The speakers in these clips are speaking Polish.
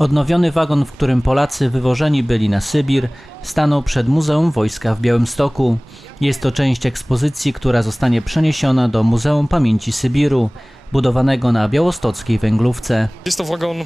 Odnowiony wagon, w którym Polacy wywożeni byli na Sybir, stanął przed Muzeum Wojska w Białymstoku. Jest to część ekspozycji, która zostanie przeniesiona do Muzeum Pamięci Sybiru, budowanego na białostockiej węglówce. Jest to wagon e,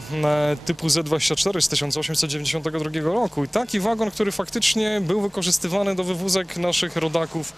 typu Z24 z 1892 roku i taki wagon, który faktycznie był wykorzystywany do wywózek naszych rodaków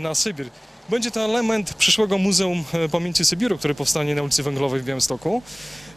na Sybir. Będzie to element przyszłego Muzeum e, Pamięci Sybiru, który powstanie na ulicy Węglowej w Białymstoku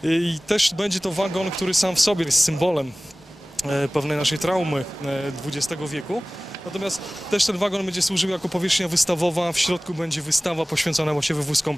i też będzie to wagon, który sam w sobie jest symbolem e, pewnej naszej traumy e, XX wieku. Natomiast też ten wagon będzie służył jako powierzchnia wystawowa. W środku będzie wystawa poświęcona właśnie wywózkom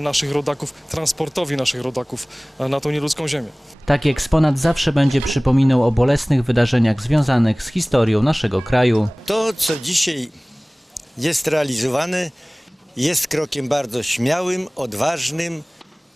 naszych rodaków, transportowi naszych rodaków na tą nieludzką ziemię. Taki eksponat zawsze będzie przypominał o bolesnych wydarzeniach związanych z historią naszego kraju. To, co dzisiaj jest realizowane, jest krokiem bardzo śmiałym, odważnym,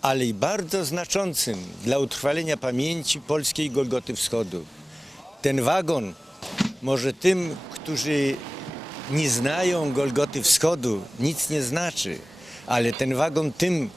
ale i bardzo znaczącym dla utrwalenia pamięci polskiej Golgoty Wschodu. Ten wagon może tym, którzy nie znają Golgoty Wschodu, nic nie znaczy, ale ten wagon tym,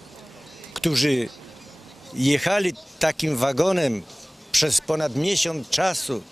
którzy jechali takim wagonem przez ponad miesiąc czasu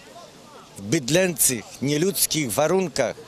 w bydlęcych, nieludzkich warunkach,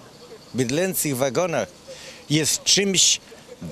bydlęcych wagonach jest czymś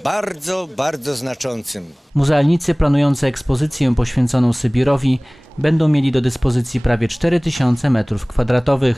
bardzo, bardzo znaczącym. Muzealnicy planujący ekspozycję poświęconą Sybirowi będą mieli do dyspozycji prawie 4000 m2.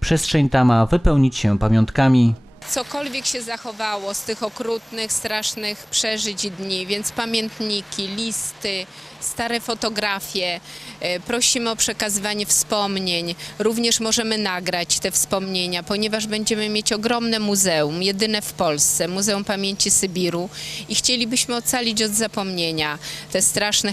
Przestrzeń ta ma wypełnić się pamiątkami. Cokolwiek się zachowało z tych okrutnych, strasznych przeżyć dni, więc pamiętniki, listy, stare fotografie. E, Prosimy o przekazywanie wspomnień. Również możemy nagrać te wspomnienia, ponieważ będziemy mieć ogromne muzeum, jedyne w Polsce, Muzeum Pamięci Sybiru i chcielibyśmy ocalić od zapomnienia te straszne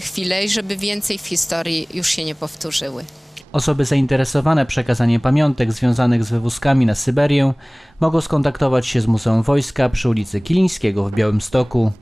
chwile żeby więcej w historii już się nie powtórzyły. Osoby zainteresowane przekazaniem pamiątek związanych z wywózkami na Syberię mogą skontaktować się z Muzeum Wojska przy ulicy Kilińskiego w Białymstoku.